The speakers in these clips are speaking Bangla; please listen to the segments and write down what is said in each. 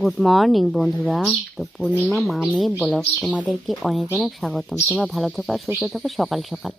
গুড মর্নিং বন্ধুরা। তো পূর্ণিমা মামে ব্লগ তোমাদেরকে অনেক অনেক স্বাগতম। তোমরা ভালো থাকো আর সুস্থ থাকো, সকাল সকাল।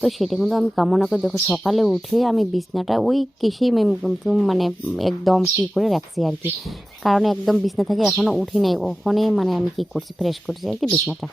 তো সেটা কিন্তু আমি কামনা করে, দেখো সকালে উঠে আমি বিছনাটা ওই কেসেই মানে একদম কী করে রাখছি আর কি। কারণ একদম বিছনা থেকে এখনও উঠি নাই, ওখানে মানে আমি কি করছি ফ্রেশ করছি আর কি বিছনাটা।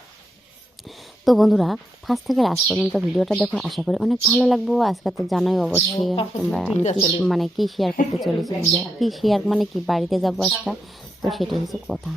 তো বন্ধুরা ফার্স্ট থেকে লাস্ট পর্যন্ত ভিডিওটা দেখো আশা করি অনেক ভালো লাগবো। আজকে তো জানোই অবশ্যই তোমরা আমি কি মানে কি শেয়ার করতে চলেছি কি শেয়ার মানে কি বাড়িতে যাব আজকে? তো সেটাই হচ্ছে কথা।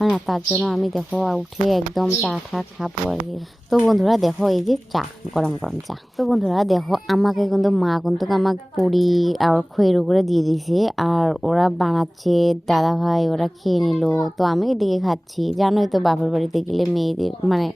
হ্যাঁ তার জন্য আমি দেখো উঠে একদম চা ঠা খাব আর কি। তো বন্ধুরা দেখো এই যে চা, গরম গরম চা। তো বন্ধুরা দেখো আমাকে কিন্তু মা কিন্তু আমাকে পুরি আর খয়ের উপরে দিয়ে দিছে আর ওরা বানাচ্ছে দাদা ভাই ওরা খেয়ে নিল। তো আমি এদিকে খাচ্ছি। জানোই তো বাপের বাড়িতে গেলে মেয়েদের মানে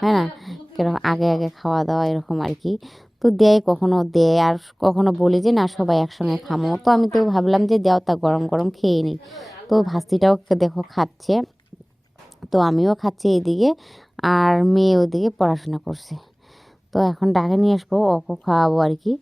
হ্যাঁ না? কীরকম আগে আগে খাওয়া দাওয়া এরকম আর কি। তো দেয় কখনো দেয় আর কখনো বলি যে না সবাই একসঙ্গে খামো। তো আমি তো ভাবলাম যে দেও তা গরম গরম খেয়ে নিই তো ভাস্তিটাও দেখো খাচ্ছে। তো আমিও খাচ্ছি এদিকে আর মেয়ে ওদিকে পড়াশোনা করছে। তো এখন ডাকে নিয়ে আসব, ওকে খাওয়াবো আর কি।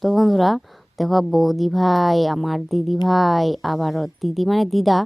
তো বন্ধুরা, দেখো বৌদি ভাই, আমার দিদি ভাই, আবার দিদি মানে দিদা,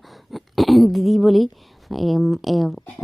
দিদি বলি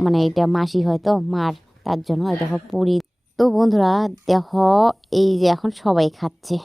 মানে এটা মাসি হয়তো মার, তার জন্য। দেখো পুরি তো বন্ধুরা, দেখো, এই যে এখন সবাই খাচ্ছে।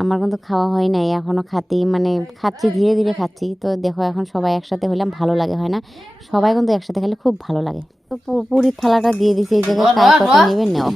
আমার কিন্তু খাওয়া হয় নাই এখনও খাতি মানে খাচ্ছি, ধীরে ধীরে খাচ্ছি। তো দেখো, এখন সবাই একসাথে হলাম ভালো লাগে হয় না। সবাই কিন্তু একসাথে খেলে খুব ভালো লাগে। তো পুরীর থালাটা দিয়ে দিছি, এই জায়গায় কার কত নেবে নেও।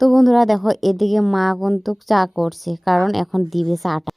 তো বন্ধুরা, দেখো, এদিকে মা কিন্তু চা করছে, কারণ এখন দিবে চাটা।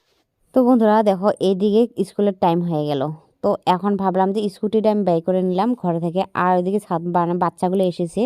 তো বন্ধুরা, দেখো, এদিকে স্কুলের টাইম হয়ে গেল। তো এখন ভাবলাম যে স্কুটিটা আমি ব্যয় করে নিলাম, ঘরে থেকে। আর ওইদিকে বাচ্চাগুলো এসেছে।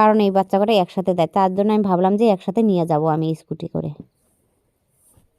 কারণ এই বাচ্চাগুলো একসাথে দেয়। তার জন্য আমি ভাবলাম যে একসাথে নিয়ে যাব আমি স্কুটি করে।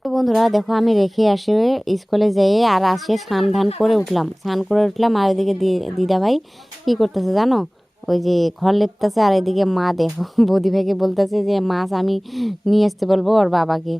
তো বন্ধুরা, দেখো আমি রেখে আসে স্কুলে যেয়ে আর আসে স্নান ধান করে উঠলাম। স্নান করে উঠলাম আর দি- দিদা ভাই কী করতেছে জানো? ওই যে ঘর লেপতেছে আর এদিকে মা দেখো বৌদি ভাইকে বলতেছে যে, মাছ আমি নিয়ে আসতে বলব ওর বাবাকে।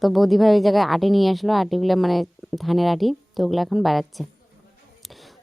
তো বৌদি ভাই ওই জায়গায় আটি নিয়ে আসলো, আটিগুলো মানে ধানের আটি, তো ওগুলো এখন বাড়াচ্ছে।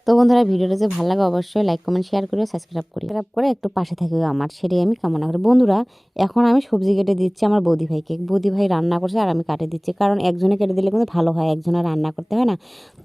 তো বন্ধুরা, ভিডিওটা যে ভালো লাগে অবশ্যই লাইক কমেন্ট শেয়ার করে সাবস্ক্রাইব করি সাবস্ক্রাইব করে একটু পাশে থাকবে আমার, সেটাই আমি কামনা করি। বন্ধুরা, এখন আমি সবজি কেটে দিচ্ছি আমার বৌদি ভাইকে। বৌদি ভাই রান্না করছে আর আমি কাটে দিচ্ছি। কারণ একজনে কেটে দিলে কিন্তু ভালো হয়, একজনে রান্না করতে হয় না।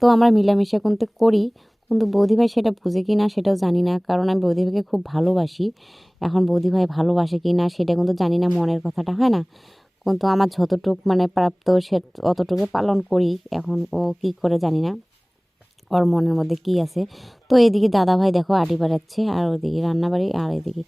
তো আমরা মিলামিশা কিন্তু করি। কিন্তু বৌদি ভাই সেটা বুঝে কি না সেটাও জানি না। কারণ আমি বৌদি ভাইকে খুব ভালোবাসি। এখন বৌদি ভাই ভালোবাসে কি না সেটা কিন্তু জানি না, মনের কথাটা, হয় না? কিন্তু আমার যতটুক মানে প্রাপ্ত সে অতটুকু পালন করি। এখন ও কি করে জানি না। ওর মনের মধ্যে কি আছে? তো এদিকে দাদা ভাই দেখো আটি বাড়াচ্ছে আর ওদিকে রান্নাবাড়ি আর এদিকে।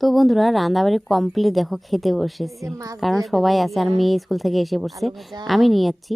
তো বন্ধুরা রান্নাবাড়ি কমপ্লিট দেখো খেতে বসেছে। কারণ সবাই আছে আর মেয়ে স্কুল থেকে এসে পড়ছে। আমি নিয়ে যাচ্ছি।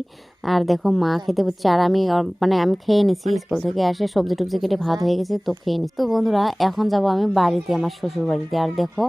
আর দেখো মা খেতে বসছে। আর আমি মানে আমি খেয়ে নিছি স্কুল থেকে। আসে সবজি টুবজি কেটে ভাত হয়ে গেছে তো খেয়ে নিছি। তো বন্ধুরা এখন যাব আমি বাড়িতে আমার শ্বশুর বাড়িতে আর দেখো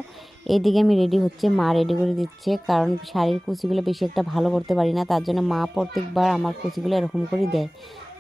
এইদিকে আমি রেডি হচ্ছে। মা রেডি করে দিচ্ছে। কারণ শাড়ির কুচিগুলো বেশি একটা ভালো করতে পারি না। তার জন্য মা প্রত্যেকবার আমার কুচিগুলো এরকম করে দেয়।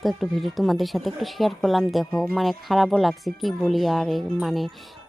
তো একটু ভিডিও তোমাদের সাথে একটু শেয়ার করলাম দেখো মানে খারাপও লাগছে কি বলি আর মানে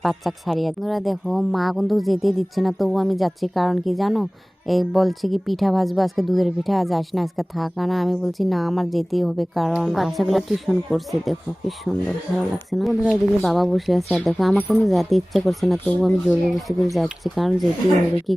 বাচ্চাকে ছাড়িয়ে তোমরা দেখো মা কিন্তু যেতে দিচ্ছে না তবু আমি যাচ্ছি কারণ কি জানো? এই বলছে কি পিঠা ভাজবো আজকে দুধের পিঠা আজ আস না আজকে থাক। না আমি বলছি না আমার যেতেই হবে কারণ বাচ্চাগুলো টিউশন করছে দেখো কি সুন্দর ভালো লাগছে না। বন্ধুরা এদিকে বাবা বসে আছে আর দেখো আমার কিন্তু যেতে ইচ্ছে করছে না তবু আমি জোর জবরদস্তি করে যাচ্ছি কারণ যেতেই হবে কি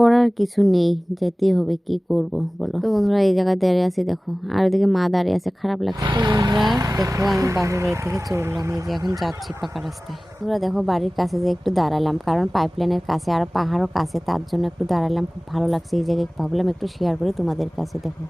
করার কিছু নেই যেতেই হবে কি করব বলো? তো বন্ধুরা এই জায়গায় দাঁড়িয়ে আছি দেখো। আর ওদিকে মা দাঁড়িয়ে আছে খারাপ লাগছে। তো বন্ধুরা দেখো আমি বাবুর বাড়ি থেকে চললাম এই যে এখন যাচ্ছি পাকা রাস্তায়। বন্ধুরা দেখো বাড়ির কাছে যে একটু দাঁড়ালাম কারণ পাইপ লাইনের কাছে আর পাহাড়ও কাছে তার জন্য একটু দাঁড়ালাম খুব ভালো লাগছে। এই জায়গায় ভাবলাম একটু শেয়ার করি তোমাদের কাছে দেখো।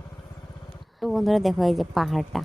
তো বন্ধুরা দেখো এই যে পাহাড়টা।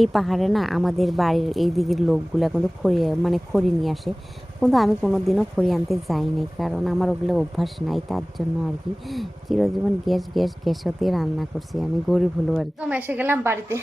এই পাহাড়ে না আমাদের বাড়ির এই দিকের লোকগুলো কিন্তু খড়ি মানে খড়ি নিয়ে আসে। কিন্তু আমি কোনো দিনও খড়ি আনতে যাইনি, কারণ আমার ওগুলো অভ্যাস নাই তার জন্য আর কি। চিরজীবন গ্যাস গ্যাস গ্যাস হতে রান্না করছি আমি, গরিব হলো আর কি। এসে গেলাম বাড়িতে।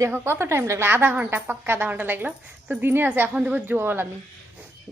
দেখো কত টাইম লাগল, আধা ঘণ্টা, পাক্কা আধা ঘণ্টা লাগল। তো দিনে আছে, এখন দেবো জল আমি।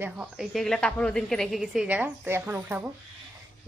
দেখো, এই যে এগুলো কাপড় ওদিনকে রেখে গেছি এই জায়গায় তো এখন উঠাবো।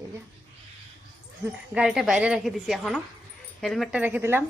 এই যে, গাড়িটা বাইরে রেখে দিছি এখনও। হেলমেটটা রেখে দিলাম।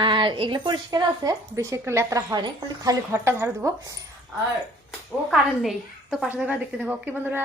আর এগুলো পরিষ্কার আছে বেশি একটা লেত্রা হয় না খালি খালি ঘরটা ঝাড়ু দেবো। আর ও কারেন্ট নেই তো পাশে থেকে দেখতে দেখো কি বন্ধুরা।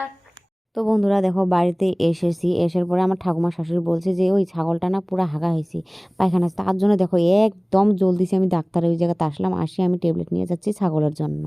তো বন্ধুরা দেখো বাড়িতে এসেছি। এসার পরে আমার ঠাকুমা শাশুড়ি বলছে যে ওই ছাগলটা না পুরো হাগা হয়েছি পায়খানা। তার জন্য দেখো একদম জলদি আমি ডাক্তারের ওই জায়গাতে আসলাম আসি আমি ট্যাবলেট নিয়ে যাচ্ছি ছাগলের জন্য।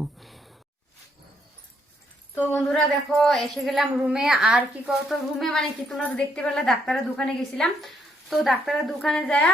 তো বন্ধুরা দেখো এসে গেলাম রুমে আর কি কত রুমে মানে কি? তোমরা তো দেখতে পেলে ডাক্তারের দোকানে গেছিলাম। তো ডাক্তারের দোকানে যায়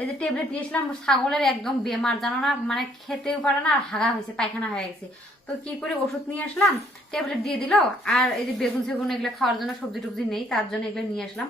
এই যে ট্যাবলেট দিয়েছিলাম ছাগলের একদম বেমার জানো না মানে খেতেও পারে না আর হাগা হয়েছে পায়খানা হয়ে গেছে। তো কি করে ওষুধ নিয়ে আসলাম ট্যাবলেট দিয়ে দিল আর এই যে বেগুন সেগুন এগুলো খাওয়ার জন্য সবজি টবজি নেই তার জন্য এগুলো নিয়ে আসলাম।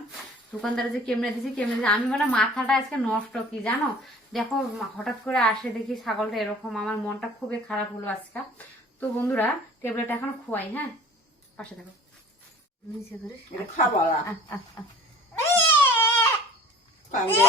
দোকানদারে যে কেমনে দিয়েছি কেমনে দিয়েছি আমি মানে মাথাটা আজকে নষ্ট কি জানো? দেখো হঠাৎ করে আসে দেখি ছাগলটা এরকম আমার মনটা খুবই খারাপ হলো আজকে। তো বন্ধুরা ট্যাবলেট এখন খোয়াই হ্যাঁ? পাশে দেখো নিচে খাবা না আহ, আহ, আহ। কান্দে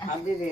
হাত দিদি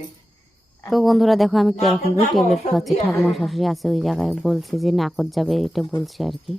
তো বন্ধুরা দেখো আমি কীরকম করে ট্যাবলেট খাচ্ছি ঠাকুমা শাশুড়ি আছে ওই জায়গায় বলছে যে নাকত যাবে এটা বলছে আর কি।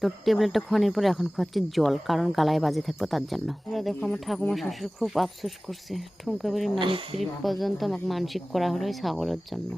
তো ট্যাবলেটটা খাওয়ানোর পরে এখন খাচ্ছি জল কারণ গালায় বাজে থাকব তার জন্য। দেখো আমার ঠাকুমা শাশুড়ি খুব আফসোস করছে। ঠুমকা বাড়ির মালিক পিরিত পর্যন্ত আমাকে মানসিক করা হলো ওই ছাগলের জন্য।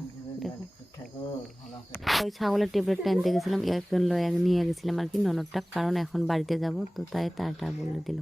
দেখো। ওই ছাগলের ট্যাবলেটটা আনতে গেছিলাম নিয়ে গেছিলাম আর কি ননদটা কারণ এখন বাড়িতে যাব তো তাই তারটা বলে দিল।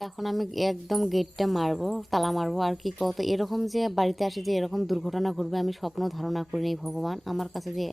এখন আমি একদম গেটটা মারবো, তালা মারবো, আর কি কত, এরকম যে বাড়িতে আসে যে এরকম দুর্ঘটনা ঘটবে, আমি স্বপ্ন ধারণা করিনি ভগবান। আমার কাছে যে,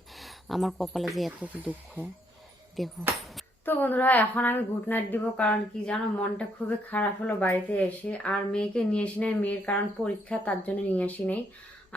আমার কপালে যে এত দুঃখ, দেখো। তো বন্ধুরা, এখন আমি গুড নাইট দিব, কারণ কি জানো, মনটা খুবই খারাপ হলো বাড়িতে এসে, আর মেয়েকে নিয়ে আসি নাই, মেয়ের কারণ পরীক্ষা তার জন্য নিয়ে আসি নাই।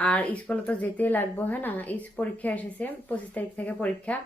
আর স্কুলে তো যেতেই লাগবো হ্যাঁ না? ইস, পরীক্ষা এসেছে, পঁচিশ তারিখ থেকে পরীক্ষা।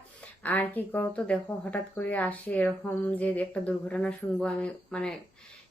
আর কি করতো দেখো, হঠাৎ করে আসে এরকম যে একটা দুর্ঘটনা শুনব আমি মানে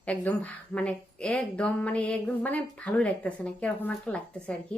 একদম মানে একদম মানে একদম মানে ভালোই লাগতেছে না, কীরকম একটা লাগতেছে আর কি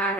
আর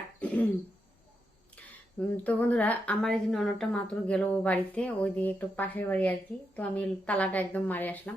তো বন্ধুরা, আমার এই যে ননদটা মাত্র গেল বাড়িতে ওই দিকে একটু পাশের বাড়ি আর কি তো আমি তালাটা একদম মারে আসলাম।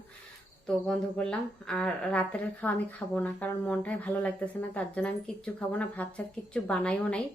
তো বন্ধ করলাম। আর রাতের খাওয়া আমি খাব না, কারণ মনটাই ভালো লাগতেছে না, তার জন্য আমি কিচ্ছু খাব না, ভাত ছাত কিচ্ছু বানাইও নাই।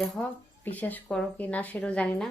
দেখো, বিশ্বাস করো কি না সেটাও জানি না।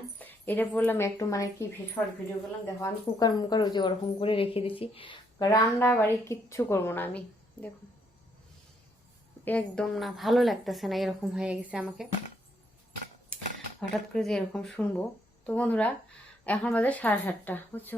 এটা বললাম একটু মানে কি শর্ট ভিডিও করলাম। দেখো, আমি কুকার মুকার ওই যে ওরকম করে রেখে দিছি। রান্না বাড়ি কিচ্ছু করব না আমি। দেখো একদম না, ভালো লাগতেছে না এরকম হয়ে গেছে আমাকে। হঠাৎ করে যে এরকম শুনব। তো বন্ধুরা, এখন বাজে সাড়ে সাতটা, বুঝছ?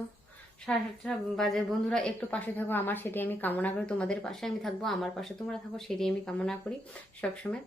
সাড়ে সাতটা বাজে। বন্ধুরা, একটু পাশে থাকো, আমার সেটি আমি কামনা করি। তোমাদের পাশে আমি থাকব, আমার পাশে তোমরা থাকো সেটি আমি কামনা করি সবসময়।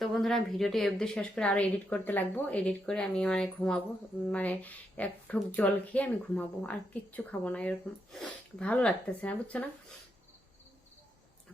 তো বন্ধুরা ভিডিওটি অবধি শেষ করে আরও এডিট করতে লাগবো। এডিট করে আমি মানে ঘুমাবো। মানে এক ঠুক জল খেয়ে আমি ঘুমাবো। আর কিচ্ছু খাব না, এরকম। ভালো লাগতেছে না, বুঝছ না?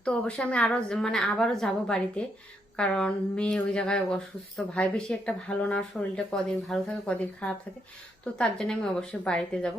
তো অবশ্যই আমি আরও মানে আবারও যাব বাড়িতে। কারণ মেয়ে ওই জায়গায় অসুস্থ। ভাই বেশি একটা ভালো না, শরীরটা কদিন ভালো থাকে, কদিন খারাপ থাকে। তো তার জন্য আমি অবশ্যই বাড়িতে যাব।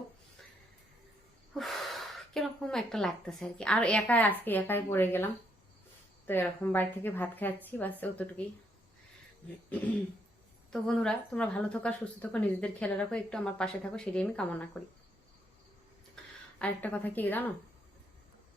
কীরকম একটা লাগতেছে আর কি। আর একাই, আজকে একাই পড়ে গেলাম। তো এরকম বাড়ি থেকে ভাত খাচ্ছি, বাস অতটুকুই তো বন্ধুরা, তোমরা ভালো থাকো সুস্থ থাকো, নিজেদের খেয়াল রাখো, একটু আমার পাশে থাকো, সেটাই আমি কামনা করি। আর একটা কথা কি জানো?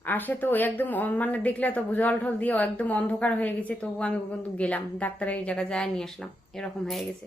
আসে তো একদম মানে দেখলে তো জল টল দিয়ে একদম অন্ধকার হয়ে গেছে, তবু আমি কিন্তু গেলাম, ডাক্তারের এই জায়গায় যায় নিয়ে আসলাম, এরকম হয়ে গেছে।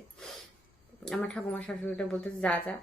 আমার ঠাকুমার শাশুড়িটা বলতেছে, যা যা।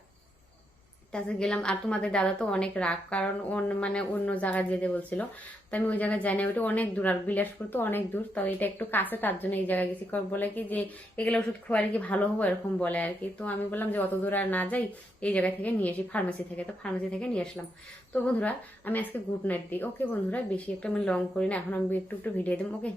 তাতে গেলাম, আর তোমাদের দাদা তো অনেক রাগ, কারণ অন্য মানে অন্য জায়গায় যেতে বলছিল। তো আমি ওই জায়গায় যাই না ওইটা অনেক দূর, আর বিলাসপুর তো অনেক দূর, তো এটা একটু কাছে, তার জন্য এই জায়গায় গেছি। বলে কি যে, এগুলো ওষুধ খোয়ালে কি ভালো হব, এরকম বলে আর কি। তো আমি বললাম যে, অত দূর আর না যাই, এই জায়গা থেকে নিয়ে আসি ফার্মেসি থেকে। তো ফার্মেসি থেকে নিয়ে আসলাম। তো বন্ধুরা, আমি আজকে গুড নাইট দিই। ওকে বন্ধুরা, বেশি একটা আমি লং করি না, এখন আমি একটু একটু ভিডিও দিই okay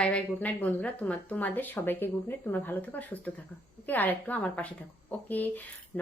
bye bye good night বন্ধুরা। তোমার তোমাদের সবাইকে গুড নাইট তোমরা ভালো থাকো সুস্থ থাকো। ওকে আর একটু আমার পাশে থাকো। ওকে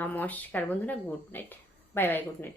নমস্কার বন্ধুরা good night bye bye good night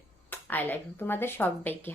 I like তোমাদের সবাইকে।